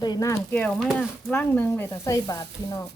ได้น้ำแก้วมาล่างหนึ่งเลยแต่ใส่บาทพี่น้อง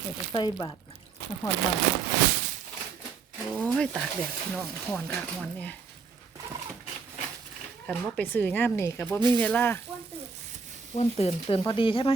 เดี๋ยวจะใส่บาทหอดบาทโอ้ย ตากแดดพี่น้องหอนคักหอนเนี่ยกันว่าไปซื้อย่ามนี่กับว่มีเวลาว่นตื่นตื่นพอดีใช่ไหม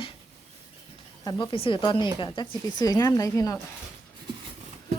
ขันว่าไปซื้อตอนนี้กะจักสิไปซื้องานไหนพี่น้อง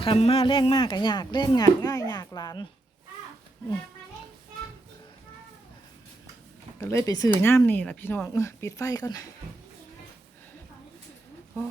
ทำมาแรงมากกะยากแรงยากง่ายยากหลานอ ก็เลยไปซื้องามนี่แหละพี่น้องเอ้อปิดไฟก่อนโอ้ย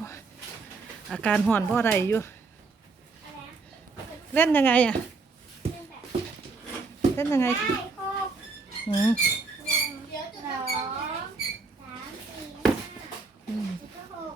อาการห่อนพ่อใดอยู่อะไรนะเล่นยังไงอะเรื่องแบบเล่นยังไงได้หกอืมหนึ่งเดี๋ยวจะสองสามสี่อืมห้าหก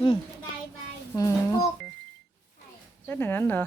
อืมบันไดไปอืมหกเล่นอย่างนั้นเหรอ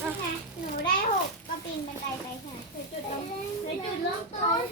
นี่ไงหนูได้หกก็ปีนบันไดไปค่ะคือจุดลงคือจุดเริ่มต้น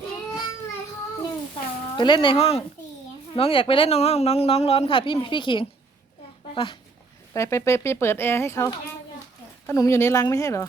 เล่นในห้องหนึ่งสอง ไป เล่นในห้องสามสี่ห้าน้องอยากไปเล่นน้องห้องน้องน้องร้อนค่ะ พี่พี่ขิงไปไปไปไปไปเปิดแอร์ให้เขาขนมอยู่ในรังไม่ใช่เหรอ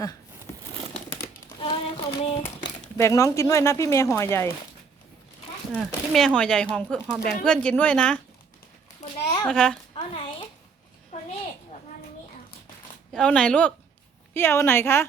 อะเอาในของเมย์แบ่งน้องกินด้วยนะ พี่เมย์ห่อใหญ่อะพี่เมย์ห่อใหญ่ห่อเพื่อนห่อแบ่งเพื่อนกินด้วยนะหมดแล้ว นะคะ เอาไหนคนนี้กับมาตรงนี้เอาเอาไหนลูก พี่เอาไหนคะ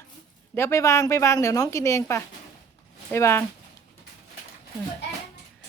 เดี๋ยวไปวางไปวางเดี๋ยวน้องกินเองปะไปวางอืม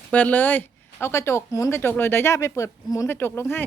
เปิดเลย เอากระจกหมุนกระจกเลยเดี๋ยวย่าไปเปิดหมุนกระจกลงให้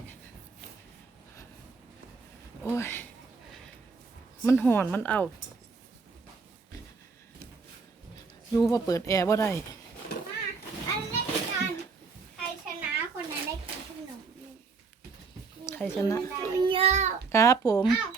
โอ้ย มันห่อนมันเอาอยู่พอเปิดแอร์ว่าได้มาอันเล่นกันใครชนะคนนั้นได้กินขนมใครชนะ เยอะ ครับผมอ้าว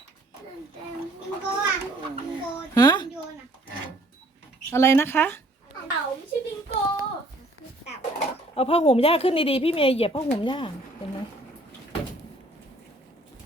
บิงโกอะบิงโกฮะโยนอะอะไรนะคะ เต่าไม่ใช่บิงโกเต่า เอาผ้าห่มย่าขึ้นดีๆพี่เมย์เหยียบผ้าห่มย่าเห็นไหม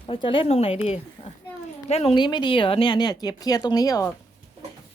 เราจะเล่นตรงไหนดีอะเรื่องนี้เล่นตรงนี้ไม่ดีเหรอเนี่ยเนี่ยเจ็บเคลียร์ตรงนี้ออก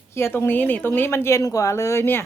เคลียร์ตรงนี้นี่ ตรงนี้มันเย็นกว่าเลยเนี่ย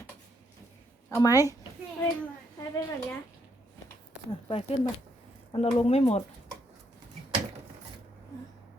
เอาไหมให้ให้เป็นแบบนี้อะไปขึ้นไปมันเอาลงไม่หมด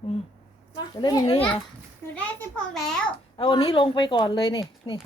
อืม จะเล่นตรงนี้เหรอ หนูได้สิบหกแล้ว เอาอันนี้ลงไปก่อนเลยนี่ นี่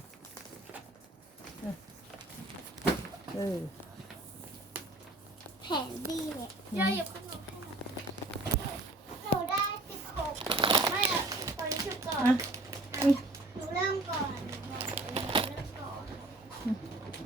อะเออ แผนดีเลยเยอะหยิบขนมให้หน่อยหนูได้สิบหกไม่อะตอนนี้ชุดก่อนอะ หนูเริ่มก่อนหนูเริ่มก่อน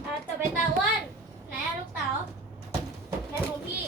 อะต่อไปตาอ้วนไหนอะลูกเต๋าไหนของพี่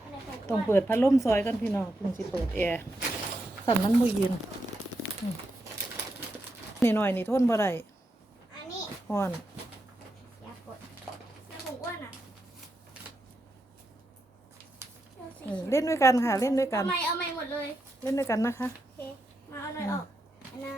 อันไหนของต้องเปิดพัดลมซอยกันพี่น้องถึงสิเปิดแอร์สั่นมันบ่ยืนอืมนี่หน่อยนี่ทนบ่ได้อันนี้ ฮ้อน อย่ากดไหนของอ้วนอะ เอาสิเออเล่นด้วยกันค่ะ เล่นด้วยกัเอาน ไม่เอาไม่หมดเลยเล่นด้วยกันนะคะโอเคมาเอาหน่อยออกอันนา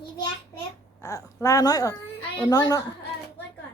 ฮีเบียเล็บอะลาน้อยออก เอาน้องเนอะ เอากล้วยก่อน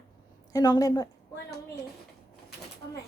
ให้น้องเล่นด้วยกล้วยน้องมีเอาใหม่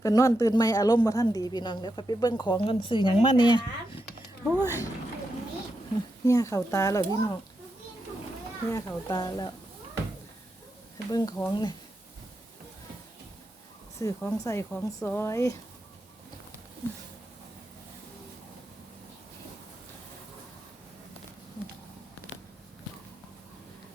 เป็นนอนตื่นไม่อารมณ์มาท่านดีพี่น้องเดี๋ยวเขาไปเบิ้งของกันซื้อหยังมาเนี่ยสามโอ้ยถุงนี้เนี่ยเข่าตาแล้วพี่น้องลูกพี่ถุงเลยเนี่ยเข่าตาแล้วไปเบิ้งของเนี่ย ซื้อของใส่ของซอย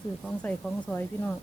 ซื้อของใส่ของซอยพี่น้อง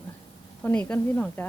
เท่านี้กันพี่น้องจ้ะ